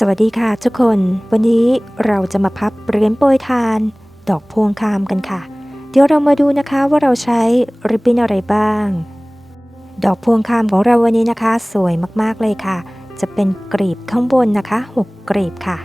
สวัสดีค่ะทุกคน วันนี้เราจะมาพับเหรียญโปรยทาน ดอกพวงคามกันค่ะ เดี๋ยวเรามาดูนะคะว่าเราใช้ริบบิ้นอะไรบ้าง ดอกพวงคามของเราวันนี้นะคะ สวยมากๆเลยค่ะ จะเป็นกรีบข้างบนนะคะหกกรีบค่ะ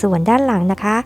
ส่วนด้านหลังนะคะ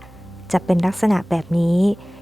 จะเป็นลักษณะแบบนี้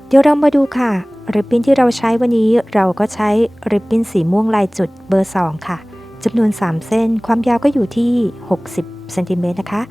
เดี๋ยวเรามาดูค่ะริบบิ้นที่เราใช้วันนี้เราก็ใช้ริบบิ้นสีม่วงลายจุดเบอร์ 2 ค่ะจำนวน 3 เส้นความยาวก็อยู่ที่ 60เซนติเมตรนะคะ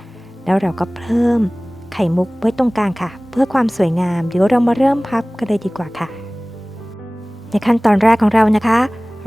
แล้วเราก็เพิ่มไข่มุกไว้ตรงกลางค่ะ เพื่อความสวยงามเดี๋ยวเรามาเริ่มพับกันเลยดีกว่าค่ะ ในขั้นตอนแรกของเรานะคะ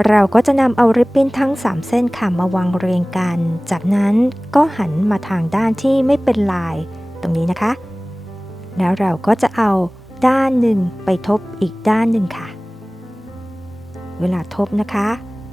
เราก็จะนำเอาริบบิ้นทั้ง 3 เส้นค่ะมาวางเรียงกัน จากนั้นก็หันมาทางด้านที่ไม่เป็นลายตรงนี้นะคะ แล้วเราก็จะเอาด้านหนึ่งไปทบอีกด้านหนึ่งค่ะ เวลาทบนะคะ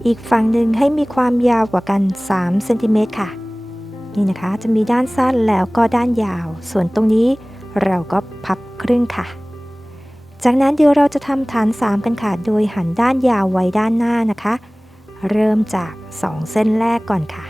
อีกฝั่งหนึ่งให้มีความยาวกว่ากัน 3 เซนติเมตรค่ะ นี่นะคะ จะมีด้านสั้นแล้วก็ด้านยาว ส่วนตรงนี้เราก็พับครึ่งค่ะ จากนั้นเดี๋ยวเราจะทำฐาน 3 กันค่ะ โดยหันด้านยาวไว้ด้านหน้านะคะ เริ่มจาก 2 เส้นแรกก่อนค่ะ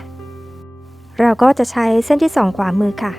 เราก็จะใช้เส้นที่ 2 ขวามือค่ะ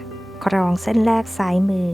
ครองเส้นแรกซ้ายมือ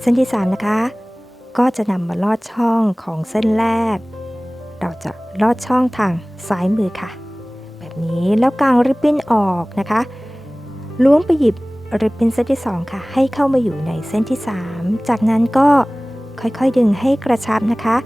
เส้นที่ 3 นะคะ ก็จะนำมาลอดช่องของเส้นแรก เราจะลอดช่องทางซ้ายมือค่ะ แบบนี้แล้วกางริบบิ้นออกนะคะ ล้วงไปหยิบริบบิ้นเส้นที่ 2 ค่ะ ให้เข้ามาอยู่ในเส้นที่ 3 จากนั้นก็ค่อยๆดึงให้กระชับนะคะ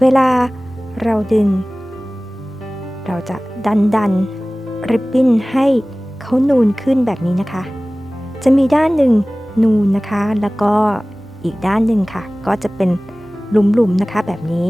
เวลาเราดึง เราจะดันดันริบบิ้นให้เขานูนขึ้นแบบนี้นะคะ จะมีด้านหนึ่งนูนนะคะ แล้วก็อีกด้านหนึ่งค่ะ ก็จะเป็นหลุมๆนะคะแบบนี้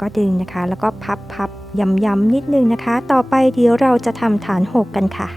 ก็ดึงนะคะแล้วก็พับพับ ย้ำๆนิดนึงนะคะ ต่อไปเดี๋ยวเราจะทำฐาน 6 กันค่ะ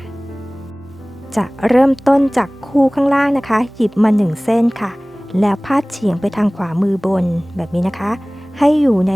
จะเริ่มต้นจากคู่ข้างล่างนะคะ หยิบมา1เส้นค่ะ แล้วพาดเฉียงไปทางขวามือบนแบบนี้นะคะ ให้อยู่ใน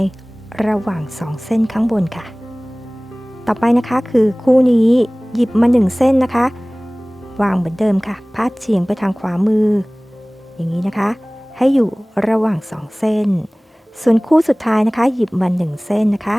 ระหว่าง 2 เส้นข้างบนค่ะ ต่อไปนะคะคือคู่นี้หยิบมา1เส้นนะคะ วางเหมือนเดิมค่ะ พาดเฉียงไปทางขวามือ อย่างนี้นะคะ ให้อยู่ระหว่าง 2 เส้น ส่วนคู่สุดท้ายนะคะ หยิบมา1เส้นนะคะ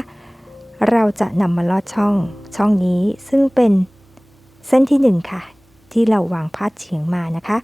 เราจะนำมาลอดช่องช่องนี้ซึ่งเป็นเส้นที่ 1 ค่ะ ที่เราวางพาดเฉียงมานะคะ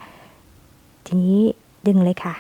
ทีนี้ดึงเลยค่ะ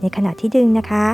ในขณะที่ดึงนะคะ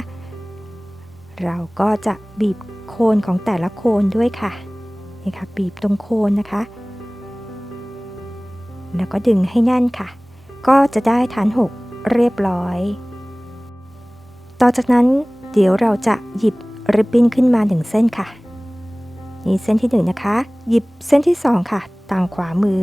เราก็จะบีบโคนของแต่ละโคนด้วยค่ะนี่ค่ะ บีบตรงโคนนะคะ แล้วก็ดึงให้แน่นค่ะ ก็จะได้ฐาน6เรียบร้อย ต่อจากนั้นเดี๋ยวเราจะหยิบ ริบบิ้นขึ้นมา1เส้นค่ะ นี่เส้นที่1นนะคะ หยิบเส้นที่2ค่ะทางขวามือ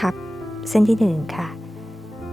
ทับเส้นที่1ค่ะ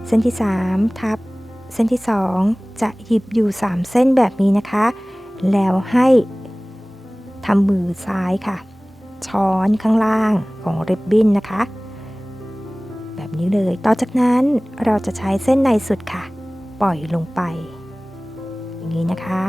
เส้นที่3ทับ เส้นที่2จะหยิบอยู่3เส้นแบบนี้นะคะ แล้วให้ทำมือซ้ายค่ะ ช้อนข้างล่างของริบบิ้นนะคะ แบบนี้เลย ต่อจากนั้นเราจะใช้เส้นในสุดค่ะ ปล่อยลงไป อย่างนี้นะคะ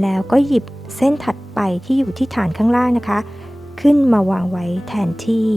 แล้วก็หยิบ เส้นถัดไปที่อยู่ที่ฐานข้างล่างนะคะ ขึ้นมาวางไว้แทนที่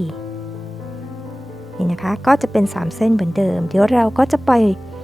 นี่นะคะก็จะเป็น 3 เส้นเหมือนเดิม เดี๋ยวเราก็จะปล่อย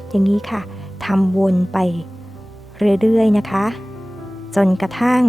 อย่างนี้ค่ะทำวนไปเรื่อยๆนะคะ จนกระทั่ง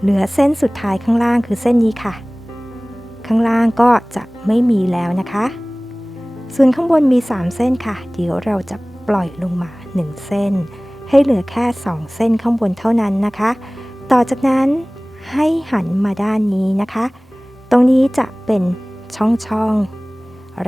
เหลือเส้นสุดท้ายข้างล่างคือเส้นนี้ค่ะ ข้างล่างก็จะไม่มีแล้วนะคะ ส่วนข้างบนมี 3 เส้นค่ะ เดี๋ยวเราจะปล่อยลงมา 1 เส้น ให้เหลือแค่ 2 เส้นข้างบนเท่านั้นนะคะ ต่อจากนั้นให้หันมาด้านนี้นะคะ ตรงนี้จะเป็นช่องช่อง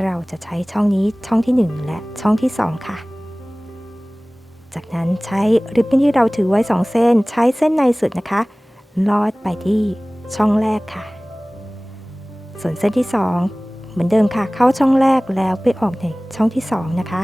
เราจะใช้ช่องนี้ช่องที่ 1 และช่องที่ 2 ค่ะ จากนั้นใช้ริบบิ้นที่เราถือไว้ 2 เส้น ใช้เส้นในสุดนะคะ ลอดไปที่ช่องแรกค่ะ ส่วนเส้นที่ 2 เหมือนเดิมค่ะ เข้าช่องแรกแล้วไปออกในช่องที่ 2 นะคะ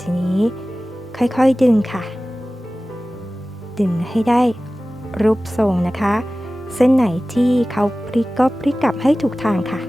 ทีนี้ค่อยๆดึงค่ะ ดึงให้ได้รูปทรงนะคะ เส้นไหนที่เขาพลิกก็พลิกกลับให้ถูกทางค่ะ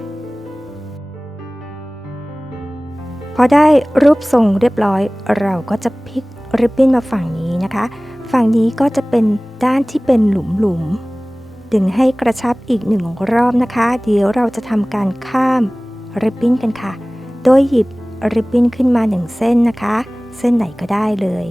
พอได้รูปทรงเรียบร้อย เราก็จะพลิกริบบิ้นมาฝั่งนี้นะคะ ฝั่งนี้ก็จะเป็นด้านที่เป็นหลุมๆดึงให้กระชับอีกหนึ่งรอบนะคะ เดี๋ยวเราจะทำการข้ามริบบิ้นกันค่ะ โดยหยิบริบบิ้นขึ้นมาหนึ่งเส้นนะคะ เส้นไหนก็ได้เลย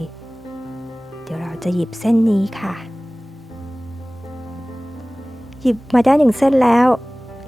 จะหยิบเส้นนี้ค่ะ หยิบมาได้หนึ่งเส้นแล้ว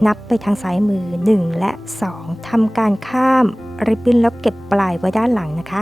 นับไปทางซ้ายมือ 1 และ 2ทำการข้ามริบบิ้นแล้วเก็บปลายไว้ด้านหลังนะคะ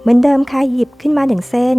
เหมือนเดิมค่ะหยิบขึ้นมาหนึ่งเส้น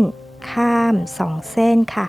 ข้าม 2 เส้นค่ะ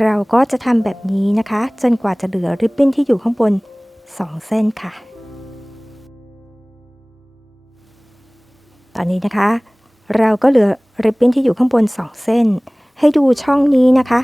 เราก็จะทำแบบนี้นะคะ จนกว่าจะเหลือริบบิ้นที่อยู่ข้างบน 2 เส้นค่ะ ตอนนี้นะคะ เราก็เหลือริบบิ้นที่อยู่ข้างบน 2 เส้น ให้ดูช่องนี้นะคะ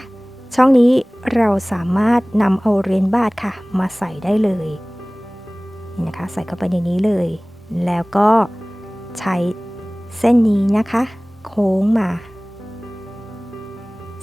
ช่องนี้เราสามารถนำเอาเรียญบาทค่ะ มาใส่ได้เลยนี่นะคะ ใส่เข้าไปในนี้เลย แล้วก็ใช้เส้นนี้นะคะ โค้งมา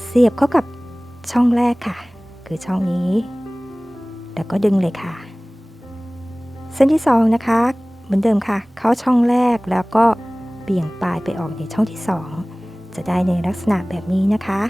เสียบเข้ากับช่องแรกค่ะ คือช่องนี้ แล้วก็ดึงเลยค่ะ เส้นที่สองนะคะ เหมือนเดิมค่ะ เข้าช่องแรกแล้วก็ เบี่ยงปลายไปออกในช่องที่สองจะได้ในลักษณะแบบนี้นะคะ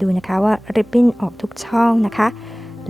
ดูนะคะว่าริบบิ้นออกทุกช่องนะคะ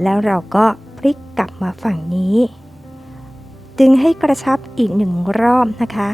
แล้วเราก็พลิกกลับมาฝั่งนี้ ดึงให้กระชับอีกหนึ่งรอบนะคะ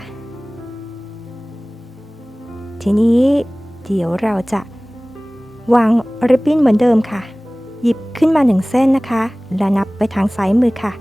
ทีนี้เดี๋ยวเราจะวางริบบิ้นเหมือนเดิมค่ะ หยิบขึ้นมาหนึ่งเส้นนะคะ และนับไปทางซ้ายมือค่ะ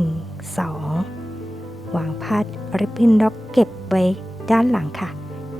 1 2 วางพาด ริบบิ้นแล้วเก็บไว้ด้านหลังค่ะ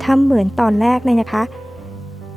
ทำเหมือนตอนแรกเลยนะคะ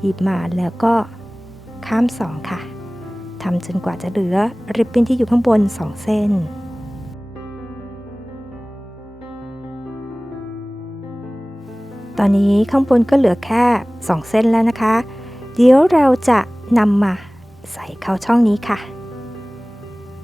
หยิบมาแล้วก็ข้ามสองค่ะทำจนกว่าจะเหลือริบบิ้นที่อยู่ข้างบน 2 เส้น ตอนนี้ข้างบนก็เหลือแค่ 2 เส้นแล้วนะคะ เดี๋ยวเราจะนำมาใส่เข้าช่องนี้ค่ะ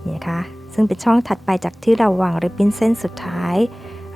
นี่นะคะ ซึ่งเป็นช่องถัดไปจากที่เราวางริบบิ้นเส้นสุดท้าย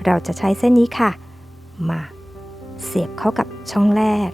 เราจะใช้เส้นนี้ค่ะ มาเสียบเข้ากับช่องแรก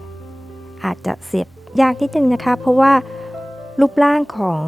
อาจจะเสียบยากนิดนึงนะคะ เพราะว่ารูปร่างของ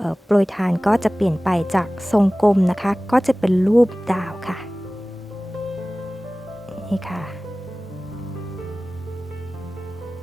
ออโปรยทานก็จะเปลี่ยนไปจากทรงกลมนะคะ ก็จะเป็นรูปดาวค่ะ นี่ค่ะ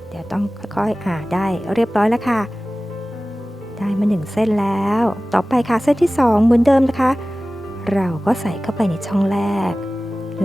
เดี๋ยวต้องค่อยๆอ่าได้เรียบร้อยแล้วค่ะ ได้มาหนึ่งเส้นแล้ว ต่อไปค่ะเส้นที่ 2 เหมือนเดิมนะคะ เราก็ใส่เข้าไปในช่องแรก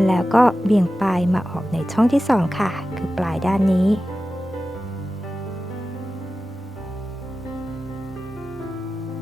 แล้วก็เบี่ยงปลายมาออกในช่องที่ 2 ค่ะ คือปลายด้านนี้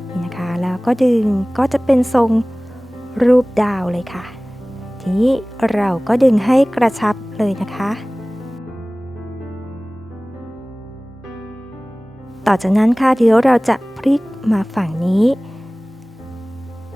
นี่นะคะ แล้วก็ดึงก็จะเป็นทรงรูปดาวเลยค่ะ ทีนี้เราก็ดึงให้กระชับเลยนะคะ ต่อจากนั้นค่ะเดี๋ยวเราจะพลิกมาฝั่งนี้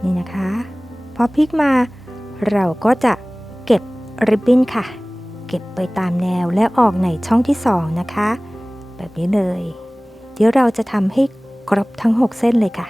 นี่นะคะ พอพลิกมาเราก็จะ ริบบิ้นค่ะ เก็บไปตามแนวและออกในช่องที่2นะคะ แบบนี้เลย เดี๋ยวเราจะทำให้ครบทั้ง 6 เส้นเลยค่ะ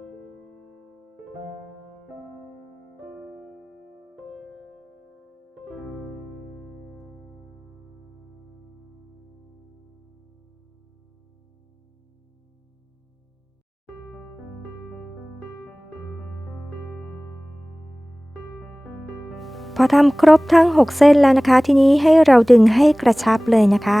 พอทำครบทั้ง 6 เส้นแล้วนะคะ ทีนี้ให้เราดึงให้กระชับเลยนะคะ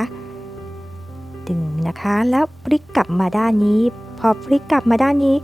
ดึงนะคะแล้วพลิกกลับมาด้านนี้ พอพลิกกลับมาด้านนี้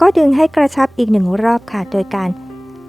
ก็ดึงให้กระชับอีกหนึ่งรอบค่ะ โดยการ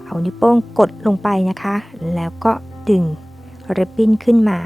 เอานิ้วโป้งกดลงไปนะคะ แล้วก็ดึงริบบิ้นขึ้นมา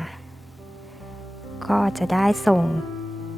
ก็จะได้ทรง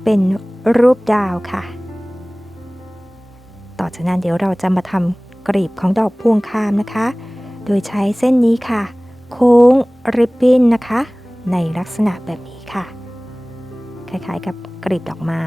เป็นรูปดาวค่ะ ต่อจากนั้นเดี๋ยวเราจะมาทำกลีบของดอกพวงคามนะคะ โดยใช้เส้นนี้ค่ะ โค้งริบบิ้นนะคะ ในลักษณะแบบนี้ค่ะ คล้ายๆกับกลีบดอกไม้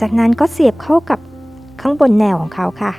จากนั้นก็เสียบเข้ากับข้างบนแนวของเขาค่ะ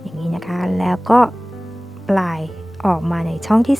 อย่างนี้นะคะ แล้วก็ปลายออกมาในช่องที่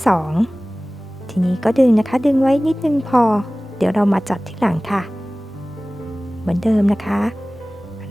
2 ทีนี้ก็ดึงนะคะ ดึงไว้นิดนึงพอ เดี๋ยวเรามาจัดที่หลังค่ะ เหมือนเดิมนะคะ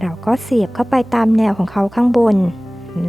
เราก็เสียบเข้าไปตามแนวของเขาข้างบน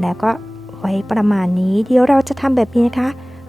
แล้วก็ ไว้ประมาณนี้ เดี๋ยวเราจะทำแบบนี้นะคะ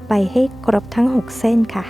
ไปให้ครบทั้ง 6 เส้นค่ะ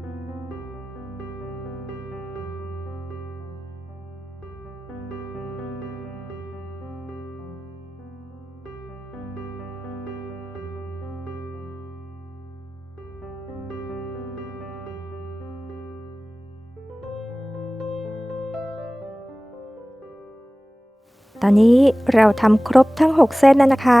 ตอนนี้เราทำครบทั้ง 6 เส้นแล้วนะคะ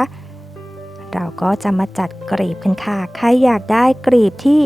เราก็จะมาจัดกรีบกันค่ะ ใครอยากได้กรีบที่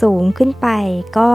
สูงขึ้นไปก็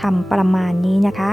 ทำประมาณนี้นะคะ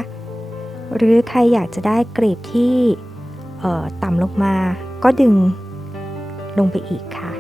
หรือใครอยากจะได้กลีบที่ต่ำลงมาก็ดึงลงไปอีกค่ะ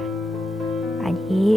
อันนี้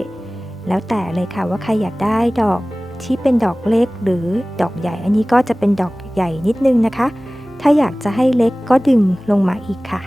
แล้วแต่เลยค่ะว่าใครอยากได้ดอกที่เป็นดอกเล็กหรือดอกใหญ่ อันนี้ก็จะเป็นดอกใหญ่นิดนึงนะคะ ถ้าอยากจะให้เล็กก็ดึงลงมาอีกค่ะ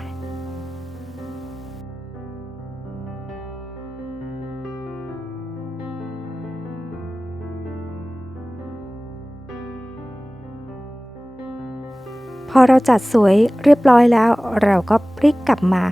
พอเราจัดสวยเรียบร้อยแล้ว เราก็พลิกกลับมา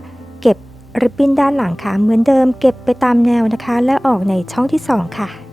เก็บริบบิ้นด้านหลังค่ะ เหมือนเดิมเก็บไปตามแนวนะคะ และออกในช่องที่ 2 ค่ะ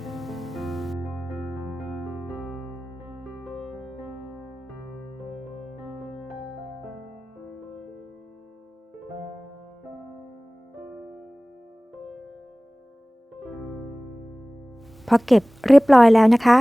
พอเก็บเรียบร้อยแล้วนะคะ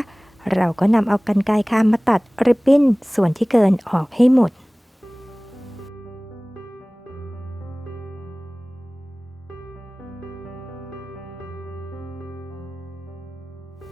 เราก็นำเอากันไกรค่ะมาตัดริบบิ้นส่วนที่เกินออกให้หมด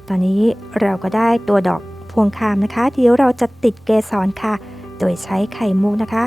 ตอนนี้เราก็ได้ตัวดอกพวงคามนะคะเดี๋ยวเราจะติดเกสรค่ะ โดยใช้ไข่มุกนะคะ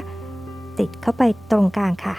ติดเข้าไปตรงกลางค่ะ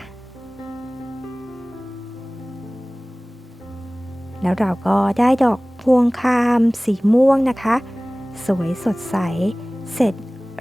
แล้วเราก็ได้ดอกพวงคามสีม่วงนะคะ สวยสดใส เสร็จ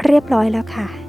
เรียบร้อยแล้วค่ะ